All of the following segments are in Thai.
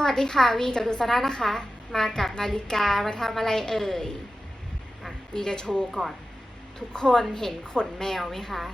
สวัสดีค่ะวีจากดูซาน่านะคะ มากับนาฬิกามาทำอะไรเอ่ยอวีจะโชว์ก่อน ทุกคนเห็นขนแมวไหมคะ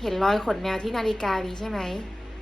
เห็นรอยขนแมวที่นาฬิกาวีใช่ไหม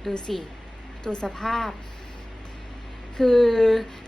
ดูสิ ดูสภาพ คือ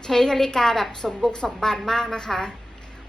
ใช้นาฬิกาแบบสมบุกสมบันมากนะคะ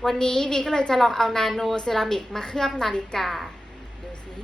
วันนี้วีก็เลยจะลองเอานาโนเซรามิกมาเคลือบนาฬิกา ดูสิ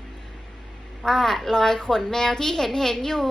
ว่ารอยขนแมวที่เห็นเห็นอยู่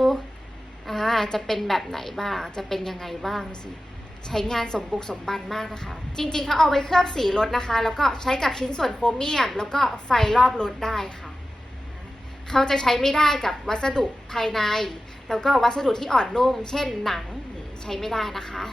อ่าจะเป็นแบบไหนบ้าง จะเป็นยังไงบ้างสิ ใช้งานสมบุกสมบันมากนะคะ จริงๆเขาเอาไว้เคลือบสีรถนะคะ แล้วก็ใช้กับชิ้นส่วนโครเมียม แล้วก็ไฟรอบรถได้ค่ะเขาจะใช้ไม่ได้กับวัสดุภายใน แล้วก็วัสดุที่อ่อนนุ่ม เช่นหนังใช้ไม่ได้นะคะ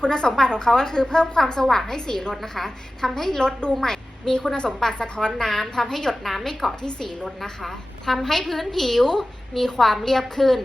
คุณสมบัติของเขาก็คือเพิ่มความสว่างให้สีรถนะคะทำให้รถดูใหม่ มีคุณสมบัติสะท้อนน้ำทำให้หยดน้ำไม่เกาะที่สีรถนะคะทำให้พื้นผิวมีความเรียบขึ้น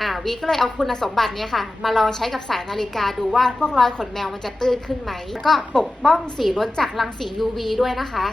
อ่าวีก็เลยเอาคุณสมบัติเนี้ยค่ะ มาลองใช้กับสายนาฬิกาดูว่าพวกรอยขนแมวมันจะตื้นขึ้นไหมแล้วก็ปกป้องสีรถจากรังสี UV ด้วยนะคะ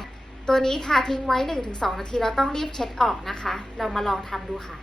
ตัวนี้ทาทิ้งไว้ 1-2 นาทีแล้วต้องรีบเช็ดออกนะคะ เรามาลองทำดูค่ะ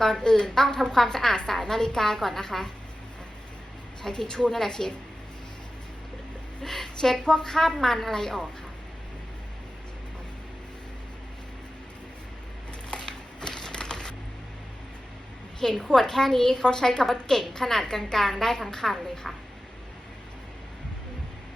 ก่อนอื่นต้องทำความสะอาดสายนาฬิกาก่อนนะคะ ใช้ทิชชู่นั่นแหละเช็ด เช็ดพวกคราบมันอะไรออกค่ะ เห็นขวดแค่นี้เขาใช้กับรถเก่งขนาดกลางๆ ได้ทั้งคันเลยค่ะ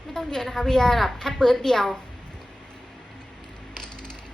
ไม่ต้องเยอะนะคะวียแบบแค่ปื๊ดเดียว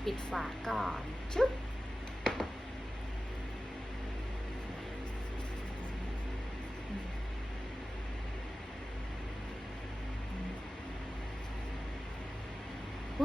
ปิดฝาก่อนชึ๊บ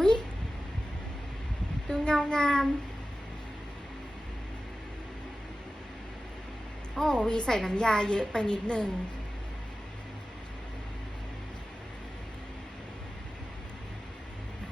อุ้ยดูเงางาม โอ้วีใส่น้ำยาเยอะไปนิดนึง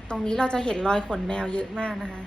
ตรงนี้เราจะเห็นรอยขนแมวเยอะมากนะคะ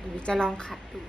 ดี๋ยววีจะลองขัดดู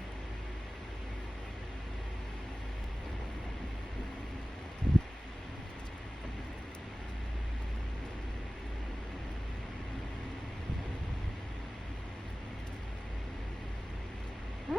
ร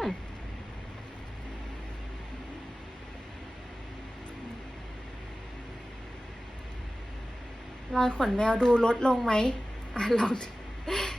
อยขนแมวดูลดลงไหมอะลอง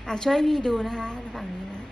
อะช่วยวีดูนะคะฝั่งนี้นะ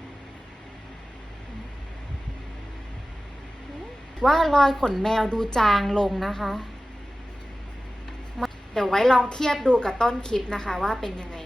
ว่ารอยขนแมวดูจางลงนะคะ เดี๋ยวไว้ลองเทียบดูกับต้นคลิปนะคะว่าเป็นยังไง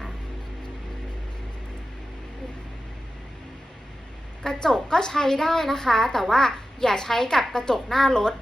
อะ กระจกก็ใช้ได้นะคะ แต่ว่าอย่าใช้กับกระจกหน้ารถ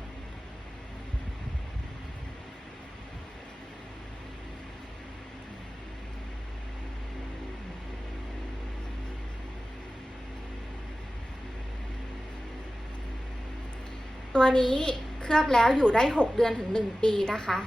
ตัวนี้เคลือบแล้วอยู่ได้ 6 เดือนถึง 1 ปีนะคะ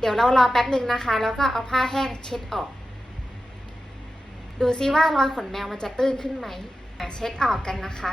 เดี๋ยวเรารอแป๊บหนึ่งนะคะ แล้วก็เอาผ้าแห้งเช็ดออก ดูซิว่ารอยขนแมวมันจะตื้นขึ้นไหมเช็ดออกกันนะคะ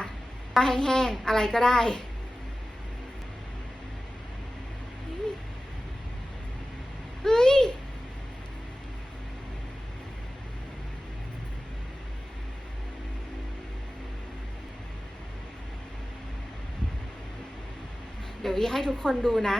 ผ้าแห้งๆ อะไรก็ได้ เฮ้ย เดี๋ยววิให้ทุกคนดูนะ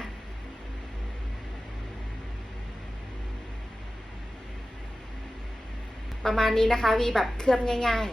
ประมาณนี้นะคะวีแบบเคลือบง่าย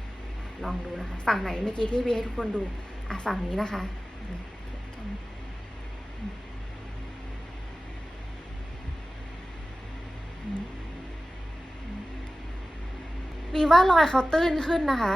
ๆ ลองดูนะคะ ฝั่งไหนเมื่อกี้ที่วีให้ทุกคนดู อะฝั่งนี้นะคะวีว่ารอยเขาตื้นขึ้นนะคะ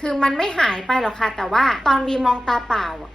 คือมันไม่หายไปหรอกค่ะ แต่ว่าตอนวีมองตาเปล่าอะ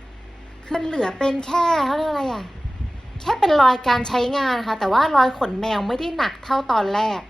มันเหลือเป็นแค่เขาเรียกอะไรอะ แค่เป็นรอยการใช้งานค่ะ แต่ว่ารอยขนแมวไม่ได้หนักเท่าตอนแรก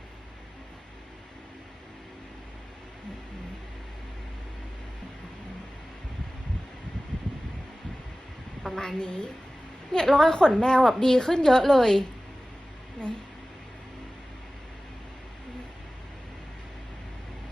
ประมาณนี้ เนี่ยรอยขนแมวแบบดีขึ้นเยอะเลย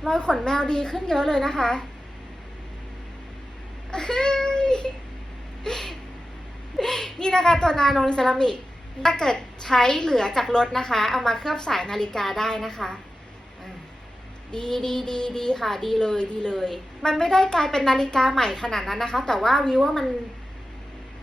รอยขนแมวดีขึ้นเยอะเลยนะคะ นี่นะคะตัวนาโนเซรามิกถ้าเกิดใช้เหลือจากรถนะคะ เอามาเคลือบสายนาฬิกาได้นะคะดีดีดีดีค่ะ ดีเลยดีเลย มันไม่ได้กลายเป็นนาฬิกาใหม่ขนาดนั้นนะคะ แต่ว่าวิวว่ามัน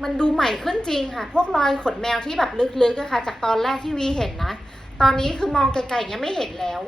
มันดูใหม่ขึ้นจริงค่ะ พวกรอยขนแมวที่แบบลึกๆอะค่ะ จากตอนแรกที่วีเห็นนะ ตอนนี้คือมองไกลๆย่างเงี้ยไม่เห็นแล้ว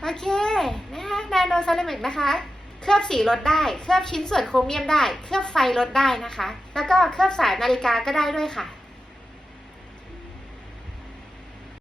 โอเคนะคะนาโนเซรามิกนะคะ เคลือบสีรถได้ เคลือบชิ้นส่วนโครเมียมได้ เคลือบไฟรถได้นะคะ แล้วก็เคลือบสายนาฬิกาก็ได้ด้วยค่ะ